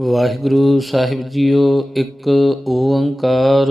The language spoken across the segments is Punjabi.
ਵਾਹਿਗੁਰੂ ਸਾਹਿਬ ਜੀਓ, ਇੱਕ ਓੰਕਾਰ।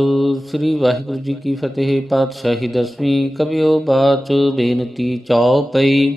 ਸ੍ਰੀ ਵਾਹਿਗੁਰੂ ਜੀ ਕੀ ਫਤਿਹ, ਪਾਤਸ਼ਾਹੀ ਦਸਵੀਂ ਕਬਿਓ ਬਾਚ ਬੇਨਤੀ ਚੌਪਈ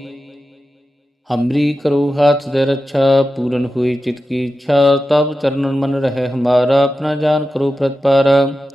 ਹਮਰੀ ਕਰੋ ਹਾਥ ਦੇ ਰੱਛਾ, ਪੂਰਨ ਹੋਈ ਚਿਤ ਕੀ ਇੱਛਾ, ਤਬ ਚਰਨਨ ਮਨ ਰਹੇ ਹਮਾਰਾ, ਆਪਣਾ ਜਾਨ ਕਰੋ ਪ੍ਰਤਪਾਰਾ।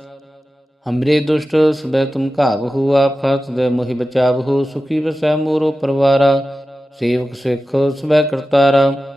ਹਮਰੇ ਦੁਸ਼ਟ, ਸਬੈ ਤੁਮ ਘਾਵ ਹੋ, ਆਪ ਹੱਥ ਦੇ ਮੋਹਿ ਬਚਾਵ ਹੋ, ਸੁਖੀ ਵਸੈ ਮੋਰੋ ਪਰਵਾਰਾ। ਸੇਵਕ ਸਿੱਖ, ਸਬੈ ਕਰਤਾਰਾ।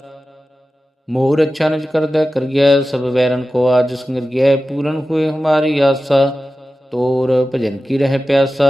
मोर अच्छा निज कर दे कर गया सब वैरन को आज संग गया पूरन हुए हमारी आशा तोर भजन की रह प्यासा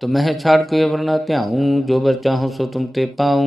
तुम्हें छाड़ के वरना त्याऊं जो बर चाहूं सो तुम ते पाऊं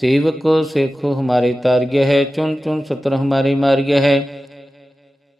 सेवक सेखो हमारे तार्य है चुन चुन सत्र हमारे मार्य है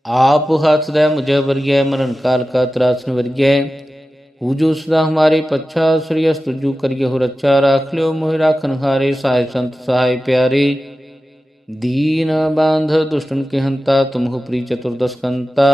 आप हाथ दे मुझे वर्य मरण काल का त्रासन वर्य हु जो सदा हमारे पच्छा श्री तुजु करिय हो रक्षा राख लियो मोहि राखन हारे सहाय संत सहाय प्यारे दीन बाँध दुष्टन के हंता तुम हो प्री चतुर्दश कंता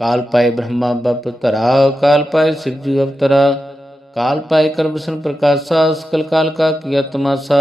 काल पाए ब्रह्मा बप तरा काल पाए शिव जी अवतरा। काल पाए कर बसन प्रकाशा सकल काल का किया तमाशा।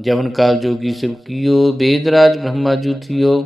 जवन काल जोगी शिव कियो, वेदराज ब्रह्मा जू थियो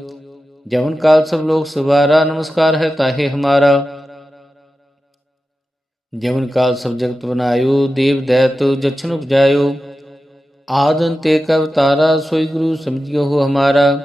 जवन काल सब लोग सवारा, नमस्कार है ताहे हमारा। जवन काल सब जगत बनायो देव दैत जछन उपजायो। ਆਦਨ ਤੇ ਕਬ ਤਾਰਾ ਸੋਈ ਗੁਰੂ ਸਮਝਿਓ ਹੋ ਹਮਾਰਾ।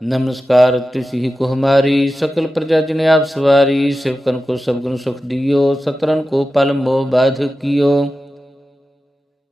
ਨਮਸਕਾਰ ਤਿਸਹੀ ਕੋ ਹਮਾਰੀ, ਸਕਲ ਪ੍ਰਜਾ ਜਿਨੇ ਆਪ ਸਵਾਰੀ, ਸਿਵਕਨ ਕੋ ਸਬਗਨ ਸੁਖ ਦਿਓ ਸਤਰਨ ਕੋ ਪਲ ਮੋਹ ਬਾਧ ਕੀਓ।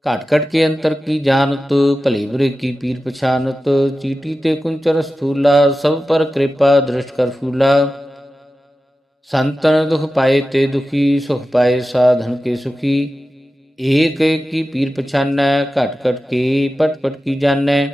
ਘਟ ਘਟ ਕੇ ਅੰਤਰ ਕੀ ਜਾਣਤ, ਭਲੇ ਬੁਰੇ ਕੀ ਪੀਰ ਪਛਾਨਤ, ਚੀਟੀ ਤੇ ਕੁੰਚਰ ਸਥੂਲਾ ਸਭ ਪਰ ਕਿਰਪਾ ਦ੍ਰਿਸ਼ਟ ਕਰ ਫੂਲਾ। ਸੰਤਨ ਦੁਖ ਪਾਏ ਤੇ ਦੁਖੀ, ਸੁਖ ਪਾਏ ਸਾਧਨ ਕੇ ਸੁਖੀ। सुखी ਏਕ ਏਕ ਕੀ ਪੀਰ ਪਛਾਨੈ ਘਟ ਘਟ ਕੀ ਪਟ ਪਟ ਕੀ ਜਾਣੈ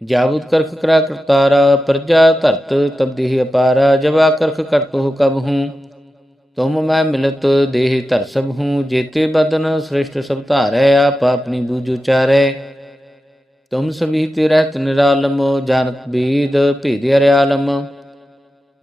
ਜਾਬੁਤ ਕਰਖ ਕਰਾ ਕਰਤਾਰਾ ਪ੍ਰਜਾ ਧਰਤ ਤਬ ਦੇਹ ਅਪਾਰਾ ਜਬਾ ਕਰਖ ਕਰਤ ਹੋ ਕਬ ਹੂੰ ਤੁਮ ਮੈਂ ਮਿਲਤ ਦੇਹ ਧਰ ਸਭ ਹੂੰ ਜੇਤੇ ਬਦਨ ਸ੍ਰਿਸ਼ਟ ਸਭ ਧਾਰੈ ਆਪ ਆਪਣੀ ਬੂਝ ਉਚਾਰੈ ਤੁਮ ਸਭੀ ਤੇ ਰਹਿਤ ਨਿਰਾਲਮ ਜਾਣਤ ਬੀਦ ਭੇਦ ਅਰਿਆਲਮ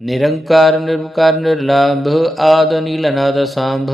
ਨਿਰੰਕਾਰ ਨਿਰਵਕਾਰ ਨਿਰਲਾਭ ਆਦ ਨੀਲ ਨਾਦ ਸਾੰਭ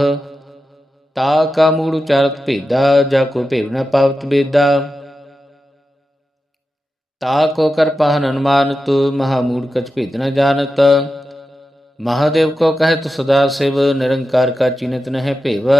ਤਾ ਕਾ ਮੂੜ ਉਚਾਰਤ ਭੇਦਾ, ਜਾ ਕੋ ਭੇਵ ਨ ਪਾਵਤ ਬੇਦਾ। ਤਾ ਕੋ ਕਰ ਪਹਨ ਅਨੁਮਾਨਤ, ਮਹਾ ਮੂੜ ਕਛ ਭੇਦ ਨ ਜਾਣਤ। ਮਹਾਦੇਵ ਕੋ ਕਹਿਤ ਸਦਾ ਸਿਵ, ਨਿਰੰਕਾਰ ਕਾ ਚਿਨਤ ਨਹਿ ਭੇਵ।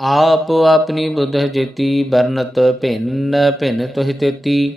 ਆਪ ਆਪਣੀ ਬੁੱਧ ਜੇਤੀ ਬਰਨਤ ਭਿੰਨ ਭਿੰਨ ਤੋਹਿ ਤੇਤੀ।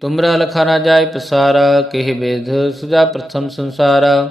ਤੁਮਰਾ ਲਖਾ ਨਾ ਜਾਏ ਪਸਾਰਾ, ਕਿਹ ਵੇਦ ਸੁਜਾ ਪ੍ਰਥਮ ਸੰਸਾਰਾ।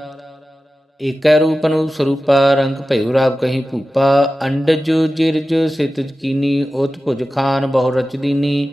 ਏਕੈ ਰੂਪ ਨੂੰ ਸਰੂਪਾ ਰੰਗ ਭਇਓ ਰਾਬ ਕਹੀਂ ਭੂਪਾ, ਅੰਡਜ ਜਿਰਜ ਸਿਤਜ ਕੀਨੀ ਉਤ ਭੁਜ ਖਾਨ ਬਹੁ ਰਚ ਦੀਨੀ।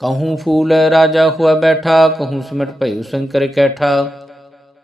ਕਹੂੰ ਫੂਲ ਰਾਜਾ ਹੁਆ ਬੈਠਾ, ਕਹੂੰ ਸਿਮਟ ਭਇਓ ਸ਼ੰਕਰ ਕੈਠਾ।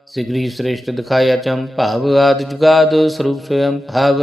ਸਿਗਰੀ ਸ੍ਰੇਸ਼ਟ ਦਿਖਾਇਆ ਚੰ ਭਾਵ, ਆਦ ਜੁਗਾਦ ਸਰੂਪ ਸਵਯੰ ਭਾਵ।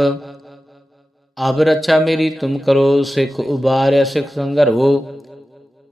ਅਬ ਰੱਛਾ ਮੇਰੀ ਤੁਮ ਕਰੋ, ਸਿਖ ਉਬਾਰਿਆ ਸਿਖ ਸੰਗਰੋ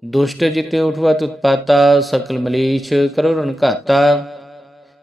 ਦੁਸ਼ਟ ਜਿਤੇ ਉਠਵਾ ਤੁਤਪਾਤਾ ਸਕਲ ਮਲੀਸ਼ ਕਰੋ ਰਣ ਘਾਤਾ।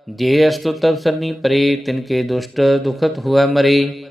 ਜੇ ਅਸਤੁ ਤਬ ਪਰੇ, ਤਿਨ ਕੇ ਦੁਸ਼ਟ ਦੁਖਤ ਹੁਆ ਮਰੇ।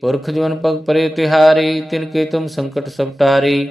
ਪੁਰਖ ਜਵਨ ਪਗ ਪਰੇ ਤਿਹਾਰੇ, ਤਿਨ ਕੇ ਤੁਮ ਸੰਕਟ ਸਭ ਟਾਰੇ।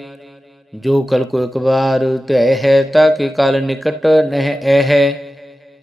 ਜੋ ਕਲ ਕੋ ਇੱਕ ਵਾਰ ਧੈ ਹੈ, ਤਾ ਕੇ ਕਾਲ ਨਿਕਟ ਨਹਿ ਐ ਹੈ।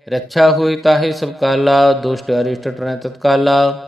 ਰੱਛਾ ਹੋਈ ਤਾਹੇ ਸਭ ਕਾਲਾ, ਦੁਸ਼ਟ ਅਰਿਸ਼ਟ ਟਰੈ ਤਤਕਾਲਾ।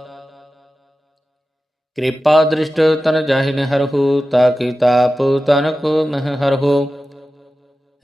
ਕਿਰਪਾ ਦ੍ਰਿਸ਼ਟ ਤਨ ਜਾਹਿ ਨ ਹੋ, ਤਾ ਕੇ ਤਾਪ ਤਨਕ ਕੋ ਹਰ ਹੋ।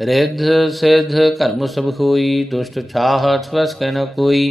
ਰਿਧ ਸਿਧ ਕਰਮ ਸਭ ਹੋਈ ਦੁਸ਼ਟ ਛਾਹ ਛਵਸ ਕਹਿ ਨ ਕੋਈ।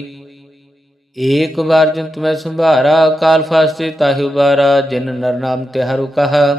ਏਕ ਵਾਰ ਜੰਤ ਮੈਂ ਸੰਭਾਰਾ, ਕਾਲ ਫਾਸਤੇ ਤਾਹਿ ਬਾਰਾ ਜਿਨ ਨਰ ਨਾਮ ਤੇ ਹਰੁ ਕਹਾ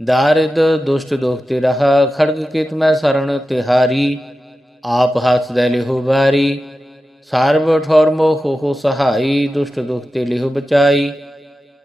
ਦਾਰਿਦ ਦੁਸ਼ਟ ਦੋਖ ਤੇ ਰਹਾ, ਖੜਗ ਕੇ ਤੁਮੈ ਸਰਣ ਤਿਹਾਰੀ ਆਪ ਹੱਥ ਦੇ ਲਿਹੋ ਬਾਰੀ ਸਰਬ ਠੌਰ ਮੋਹ ਹੋ ਸਹਾਈ, ਦੁਸ਼ਟ ਦੁਖ ਤੇ ਲਿਹੋ ਬਚਾਈ।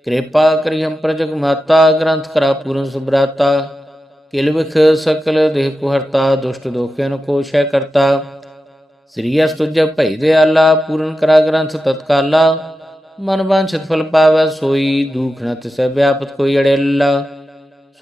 ਕਿਰਪਾ ਕਰੀ ਹਮ ਪ੍ਰਜਗ ਮਾਤਾ ਗ੍ਰੰਥ ਕਰਾ ਪੂਰਨ ਸੁਬਰਾਤਾ ਕਿਲਵਖ ਸਕਲ ਦੇਹ ਕੋ ਹਰਤਾ, ਦੁਸ਼ਟ ਦੋਖਿਆਨ ਕੋ ਸ਼ੈ ਕਰਤਾ। ਸ੍ਰੀ ਅਸਤੁਜ ਭਈ ਦੇ ਆਲਾ ਪੂਰਨ ਕਰਾ ਗ੍ਰੰਥ ਤਤਕਾਲਾ। ਮਨ ਵਾਂਛਤ ਫਲ ਪਾਵੈ ਸੋਈ, ਦੁਖ ਨ ਤਿਸੈ ਵਿਆਪਤ ਕੋਈ ਅੜੇਲਾ।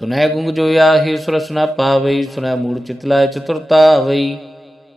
ਸੁਨੈ ਗੁੰਗ ਜੋ ਆਹੀ ਸੁਰਸਨਾ ਪਾਵਈ ਸੁਨੈ ਮੂੜ ਚਿਤਲਾ ਚਤੁਰਤਾ ਆਵਈ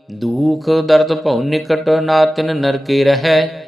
ਦੁਖ ਦਰਦ ਭਉ ਨਿਕਟ ਨਾ ਤਿਨ ਨਰ ਕੇ ਰਹੈ।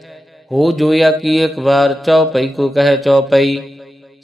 ਹੋ ਜੋਇਆ ਕੀ ਇੱਕ ਵਾਰ ਚਉਪਈ ਕੋ ਕਹੈ ਚਉਪਈ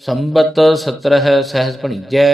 ਸੰਬਤ 17 ਸਹਿਜ ਭਣੀਜੈ।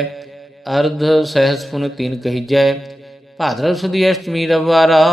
ਅਰਧ ਸਹਿਸ ਪੁਨ ਤੀਨ ਕਹੀਜੈ, ਭਾਦਰਵ ਸੁਦੀ ਅਸ਼ਟਮੀ ਰਵਾਰਾ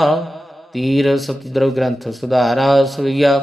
ਤੀਰ ਸਤਦਰਵ ਗ੍ਰੰਥ ਸੁਧਾਰਾ ਸੁਈਆ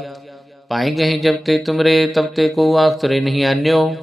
ਪਾਈ ਗਹੀ ਜਬ ਤੇ ਤੁਮਰੇ, ਤਬ ਤੇ ਕੋ ਆਖ ਤਰੇ ਨਹੀਂ ਆਨਿਓ।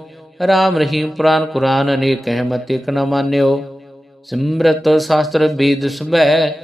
ਰਾਮ ਰਹੀਮ ਪੁਰਾਨ ਕੁਰਾਨ ਅਨੇਕ ਕਹਿ ਮਤ ਇਕ ਨ ਮਾਨਿਓ। ਸਿਮਰਤ ਸ਼ਾਸਤਰ ਵੇਦ ਸਭੈ,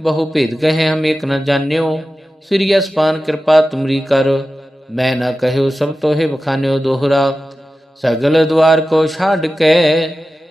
ਬਹੁ ਭੇਦ ਕਹੇ ਹਮ ਏਕ ਨ ਜਾਣਿਓ ਸ੍ਰੀ ਅਸਪਾਨ ਕਿਰਪਾ ਤੁਮਰੀ ਕਰ, ਮੈਂ ਨ ਕਹਿਓ ਸਭ ਤੋਹਿ ਬਖਾਨਿਓ ਦੋਹਰਾ। ਸਗਲ ਦਵਾਰ ਕੋ ਛਾੜ ਕੇ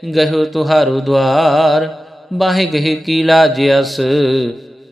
ਗਹਿਓ ਤੁਹਾਰੋ ਦਵਾਰ ਬਾਹੇ ਗਹਿ ਕੀ ਲਾਜ ਅਸ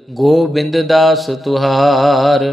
ਗੋਬਿੰਦ ਦਾਸ ਤੁਹਾਰ।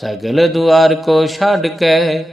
ਸਗਲ ਦੁਆਰ ਕੋ ਛੱਡ ਕੇ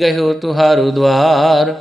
ਗਹਿਓ ਤੁਹਾਰੋ ਦਵਾਰ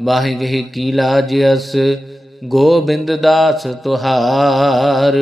ਬਾਹੇ ਗਹਿ ਕੀ ਲਾਜ ਗੋਬਿੰਦ ਦਾਸ ਤੁਹਾਰ।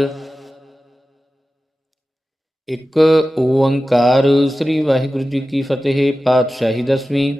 ਇੱਕ ਓੰਕਾਰ ਸ੍ਰੀ ਵਾਹਿਗੁਰੂ ਜੀ ਕੀ ਫਤਿਹ, ਪਾਤਸ਼ਾਹੀ ਦਸਵੀਂ।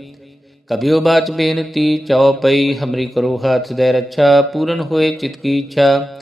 ਕਬਿਓ ਬਾਚ ਬੇਨਤੀ ਚਉਪਈ ਹਮਰੀ ਕਰੋ ਹੱਥ ਦੇ ਰੱਛਾ, ਪੂਰਨ ਹੋਏ ਚਿਤ ਕੀ ਇੱਛਾ।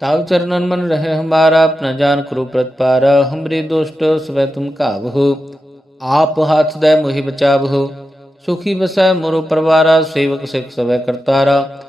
ਤਾਵ ਚਰਨਨ ਮਨ ਰਹੇ ਹਮਾਰਾ, ਆਪਣਾ ਜਾਨ ਕਰੋ ਪ੍ਰਤਪਾਰਾ, ਹਮਰੇ ਦੋਸਤ ਸਵੈ ਤੁਮ ਕਾਵਹੁ ਆਪ ਹੱਥ ਦੇ ਮੋਹਿ ਬਚਾਵਹੁ। ਸੁਖੀ ਬਸੈ ਮੋਰੋ ਪਰਵਾਰਾ, ਸੇਵਕ ਸਿਖ ਸਵੈ ਕਰਤਾਰਾ।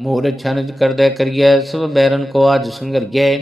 ਮੋਰ ਛਨਜ ਕਰਦੈ ਕਰੀਐ, ਸਭ ਬੈਰਨ ਕੋ ਆਜ ਸੰਗਰਗੈ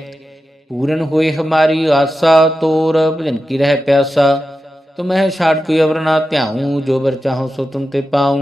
ਪੂਰਨ ਹੋਏ ਹਮਾਰੀ ਆਸਾ, ਤੋਰ ਭਜਨ ਕੀ ਰਹਿ ਪਿਆਸਾ। ਤੁਮਹਿ ਛਾੜ ਕੋਈ ਅਵਰ ਨਾ ਧਿਆਉ, ਜੋ ਬਰ ਚਾਹੋ ਸੋ ਤੁਮ ਤੇ ਪਾਉ।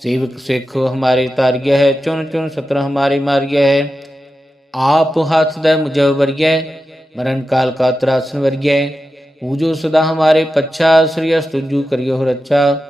ਸੇਵਕ ਸਿੱਖ ਹਮਾਰੇ ਤਾਰਿਆ ਹੈ ਚੁਨ ਚੁਨ ਸਤਰ ਹਮਾਰੇ ਮਾਰਿਆ ਹੈ। ਆਪ ਹੱਥ ਦੇ ਮੁਝਵ ਵਰਗੈ, ਮਰਨ ਕਾਲ ਕਾ ਤਰਾਸਨ ਵਰਗੈ। ਪੂਜੋ ਸਦਾ ਹਮਾਰੇ ਪੱਛਾ, ਸ੍ਰੀ ਅਸਤੁਜੂ ਕਰਿਓ ਰੱਛਾ।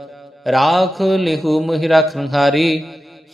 ਰਾਖ ਲਿਹੂ ਮਹਿ ਰਖਨ ਹਾਰੀ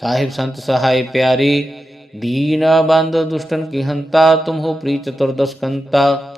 ਸਾਹਿਬ ਸੰਤ ਸਹਾਇ ਪਿਆਰੀ। ਦੀਨ ਬੰਦ ਦੁਸ਼ਟਨ ਕੀ ਹੰਤਾ ਤੁਮ ਹੋ ਪ੍ਰੀ ਚਤੁਰਦਸ ਕੰਤਾ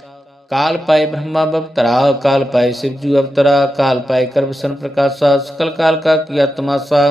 काल पाए ब्रह्मा अवतरा काल पाए शिवजू अवतरा काल पाए कर्म सन प्रकाशा, सकल काल का किया तमाशा।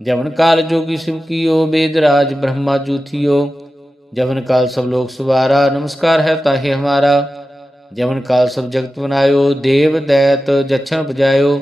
जवन काल जोगी शिव कियो वेदराज ब्रह्मा जूथियो जवन काल सब लोग सुवारा, नमस्कार है ताहे हमारा। जवन काल सब जगत बनायो, देव दैत जक्षण बजायो।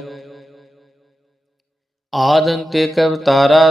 आदंते ते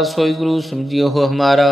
सोई गुरु समझियो हो हमारा।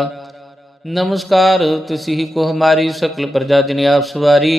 नमस्कार, तुसी ही को हमारी, सकल प्रजा जिन्हें आप सवारी।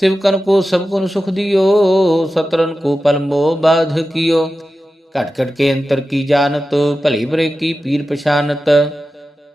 शिवकन को सबकुन सुख दियो, सतरन को पलमो बाध कियो। कटकट के अंतर की जानत, भले बरे की पीर पछानत।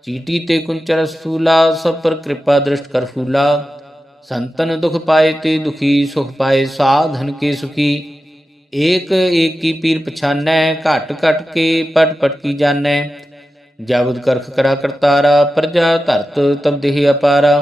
चीटी ते कुंचर स्थूला सब पर कृपा दृष्ट कर फूला। संतन दुख पाए ते दुखी, सुख पाए साधन के सुखी। एक एक की पीर पछाने घट घट के पट पट की जाने जावद करख करा करतारा, प्रजा धरत, तब देह अपारा।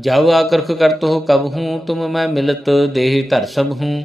ਜਾਉ ਆਕਰਖ ਕਰਤ ਹੋ ਕਬ ਹੂੰ, ਤੁਮ ਮੈਂ ਮਿਲਤ ਦੇਹ ਧਰ ਸਭ ਹੂੰ।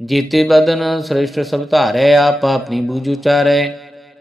ਜੀਤੇ ਬਦਨ ਸ੍ਰੇਸ਼ਟ ਸਭ ਧਾਰੈ, ਆਪ ਆਪਣੀ ਬੂਝ ਉਚਾਰੈ।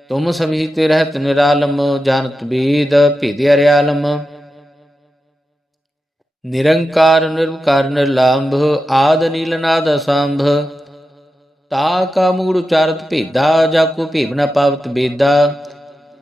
ਤੁਮ ਸਮਹੀ ਤੇ ਰਹਿਤ ਨਿਰਾਲਮ, ਜਾਣਤ ਬੇਦ ਭੇਦ ਅਰਿਆਲਮ। ਨਿਰੰਕਾਰ, ਨਿਰਵਕਾਰ, ਨਿਰਲਾਂਭ, ਆਦ ਨੀਲਨਾਦ ਅਸੰਭ। ਤਾ ਕਾ ਮੂੜ ਉਚਾਰਤ ਭੇਦਾ, ਜਾ ਕੋ ਭੇਵ ਨ ਪਾਵਤ ਬੇਦਾ।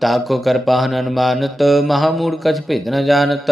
ਤਾਕੋ ਕਰ ਪਾਹਨ ਅਨੁਮਾਨਤ ਮਹਾਮੂੜ ਕਛ ਭੇਦ ਨ ਜਾਣਤ।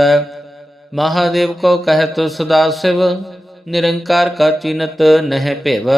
ਮਹਾਦੇਵ ਕੋ ਕਹਿਤ ਸਦਾ ਸਿਵ ਨਿਰੰਕਾਰ ਕਾ ਚਿਨਤ ਨਹਿ ਭੇਵ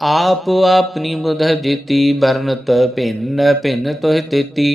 ਆਪ ਆਪਣੀ ਬੁਧ ਜੀਤੀ ਬਰਨਤ ਭਿੰਨ ਭਿੰਨ ਤੋਹਿ ਤੇਤੀ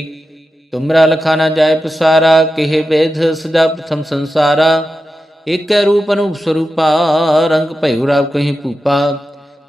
ਤੁਮਰਾ ਲਖਾ ਨਾ ਜਾਏ ਪਸਾਰਾ ਕਿਹ ਵੇਦ ਸਦਾ ਪ੍ਰਥਮ ਸੰਸਾਰਾ ਇਕ ਰੂਪ ਅਨੂਪ ਸਰੂਪਾ ਰੰਗ ਭਇਉ ਰਾਵ ਕਹੀਂ ਭੂਪਾ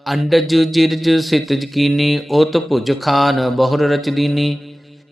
ਅੰਡਜ ਜਿਰਜ ਸਿਤਜ ਕੀਨੀ ਓਤ ਭੁਜ ਖਾਨ ਬਹੁਰ ਰਚ ਦੀਨੀ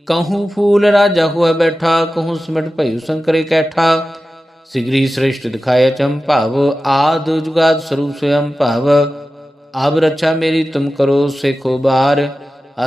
ਕਹੂੰ ਫੂਲ ਰਾਜਾ ਹੋਇ ਬੈਠਾ ਕਹੂੰ ਸਿਮਟ ਭਇਉ ਸੰਕਰੇ ਕੈਠਾ ਸਿਗਰੀ ਸ੍ਰੇਸ਼ਟ ਦਿਖਾਇਆ ਚੰਭਾਵ ਆਦ ਜੁਗਾਦ ਸਰੂਪ ਸਵਯੰ ਭਾਵ। ਆਬ ਰੱਛਾ ਮੇਰੀ, ਤੁਮ ਕਰੋ ਸੇਖੋ ਬਾਰ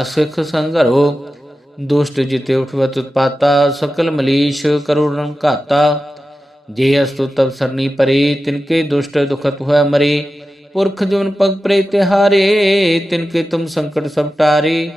ਅਸਿਖ ਸੰਗਰੋ ਦੁਸ਼ਟ ਜਿਤੇ ਉਠਵਤ ਉਤਪਾਤਾ ਸਕਲ ਮਲੀਸ਼ ਕਰੁਣੰ ਘਾਤਾ। ਜੇ ਅਸਤੁ ਤਬ ਸਰਨੀ ਪਰੇ, ਤਿਨਕੇ ਦੁਸ਼ਟ ਦੁਖਤ ਹੋਇ ਮਰੇ। ਪੁਰਖ ਜੁਨ ਪਗ ਪ੍ਰੇ ਤਿਹਾਰੇ, ਤਿਨਕੇ ਤੁਮ ਸੰਕਟ ਸਭ ਟਾਰੇ।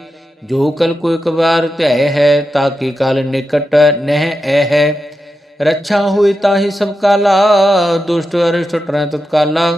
ਜੋ ਕਲ ਕੋ ਇੱਕ ਵਾਰ ਧੈ ਹੈ ਤਾਕੀ ਕਾਲ ਨਿਕਟ ਨਹਿ ਐ ਹੈ। ਰੱਛਾ ਹੋਏ ਤਾਹੀ ਸਭ ਕਾਲਾ, ਦੁਸ਼ਟ ਅਰਿਸ਼ਟ ਟਰੈ ਤਤਕਾਲਾ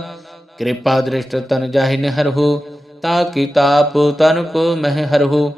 ਕਿਰਪਾ ਦ੍ਰਿਸ਼ਟ ਤਨ ਜਾਹਿ ਨਿਹਰ ਹੋ ਤਾਕੀ ਤਾਪ ਤਨ ਕੋ ਮਹਿ ਹਰ ਹੋ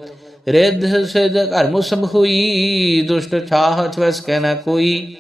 ਸਿਧ ਘਰਮੁ ਸਭ ਹੋਈ, ਦੁਸ਼ਟ ਛਾਹ ਛਵਸ ਕਹਿਣਾ ਕੋਈ।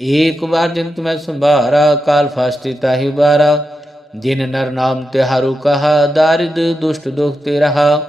ਏਕ ਵਾਰ ਜੰਤ ਮੈਂ ਸੰਭਾਰਾ, ਕਾਲ ਫਾਸਤੇ ਤਾਹੀ ਬਾਰਾ ਜਿਨ ਨਰ ਨਾਮ ਤਿਹਾਰੂ ਕਹਾ, ਦਾਰਿਦ ਦੁਸ਼ਟ ਦੁਖ ਤੇ ਰਹਾ।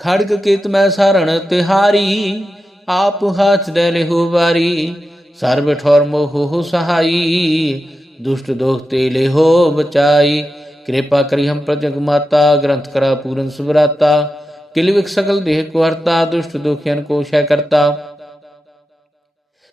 ਖੜਗ ਕੀਤ ਮੈਂ ਸਰਣ ਤਿਹਾਰੀ, ਆਪ ਹੱਥ ਦੇ ਲਿਹੋ ਵਾਰੀ। ਸਰਬ ਠੌਰ ਮੋਹ ਸਹਾਈ, ਦੁਸ਼ਟ ਦੋਖ ਤੇ ਲਿਹੋ ਬਚਾਈ। ਕਿਰਪਾ ਕਰੀ ਹਮ ਪ੍ਰਜਗ ਮਾਤਾ, ਗ੍ਰੰਥ ਕਰਾ ਪੂਰਨ ਸੁਭਰਾਤਾ। ਕਿਲਵਿਕ ਸਕਲ ਦੇਹ ਕੋ ਹਰਤਾ, ਦੁਸ਼ਟ ਦੋਖਿਆਨ ਕੋ ਸ਼ੈ ਕਰਤਾ।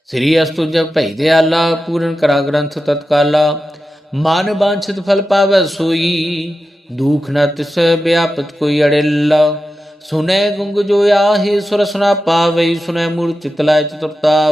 ਸ੍ਰੀ ਅਸਤੁ ਜਬ ਭਈ ਦਿਆਲਾ, ਪੂਰਨ ਕਰਾ ਗ੍ਰੰਥ ਤਤਕਾਲਾ। ਮਨ ਬਾਂਛਿਤ ਫਲ ਪਾਵੈ ਸੋਈ, ਦੁਖ ਨ ਤਿਸ ਵਿਆਪਤ ਕੋਈ ਅੜਿਲਾ। ਸੁਨੈ ਗੁੰਗ ਜੋ ਆਹੇ ਸੁਰ ਸੁਨਾ ਪਾਵਈ, ਸੁਨੈ ਮੂੜ ਚਿਤਲਾ ਚਤੁਰਤਾ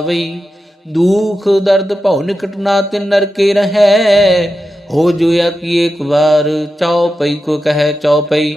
ਦੁਖ, ਦਰਦ ਭਉ ਨਿਕਟ ਨਾ ਤਿਨ ਨਰਕੇ ਰਹੈ। ਹੋ ਜੋਇਆ ਕੀ ਇੱਕ ਵਾਰ ਚੌਪਈ ਕੋ ਕਹੈ ਚੌਪਈ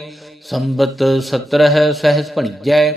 ਸੰਬਤ 17 ਸਹਿਸ ਭਣੀਜੈ,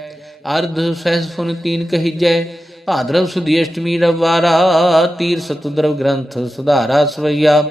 ਅਰਧ ਸਹਿਸ ਫੁਨ ਤੀਨ ਕਹੀਜੈ। ਭਾਦਰਵ ਸੁਦੀ ਅਸ਼ਟਮੀ ਰਵਾਰਾ ਤੀਰ ਸਤੁਦਰਵ ਗ੍ਰੰਥ ਸੁਧਾਰਾ ਸਵਈਆ।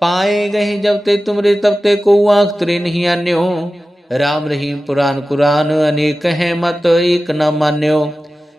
ਪਾਏ ਗਏ ਜਬ ਤੇ ਤੁਮਰੇ, ਤਬ ਤੇ ਕੋ ਆਂਖ ਤਰੇ ਨਹੀਂ ਆਨਿਓ। ਰਾਮ ਰਹੀਮ ਪੁਰਾਨ ਕੁਰਾਨ, ਅਨੇਕ ਹੈ ਮਤ ਏਕ ਨਾ ਮਾਨਿਓ।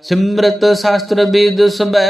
ਸਿਮਰਤ ਸ਼ਾਸਤਰ ਵੇਦ ਸਬੈ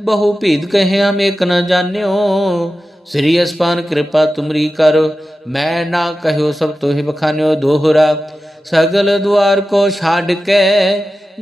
ਬਹੁ ਭੇਦ ਕਹੇ ਹਮ ਏਕ ਨ ਜਾਣਿਓ ਸ੍ਰੀ ਅਸਪਾਨ ਕਿਰਪਾ ਤੁਮਰੀ ਕਰ ਮੈਂ ਨਾ ਕਹਿਓ ਸਭ ਤੋਹਿ ਬਖਾਨਿਓ ਦੋਹਰਾ ਸਗਲ ਦੁਆਰ ਕੋ ਛਾੜ ਕੇ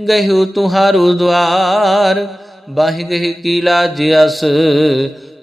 ਗਹਿਓ ਤੁਹਾਰੋ ਦੁਆਰ ਬਾਹਿ ਗਹਿ ਕੀ ਲਾਜ ਅਸ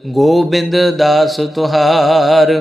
ਗੋਬਿੰਦ ਦਾਸ ਤੁਹਾਰ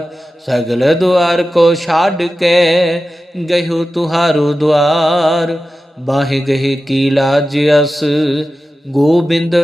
ਸਗਲ ਦੁਆਰ ਕੋ ਛਾੜ ਕੇ ਗਹਿਓ ਤੁਹਾਰੋ ਦੁਆਰ ਬਾਹਿ ਗਹਿ ਕੀ ਲਾਜ ਗੋਬਿੰਦ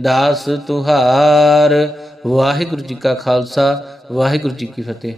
ਦਾਸ ਤੁਹਾਰ। ਵਾਹਿਗੁਰੂ ਜੀ ਕਾ ਖਾਲਸਾ, ਵਾਹਿਗੁਰੂ ਜੀ ਕੀ ਫਤਿਹ।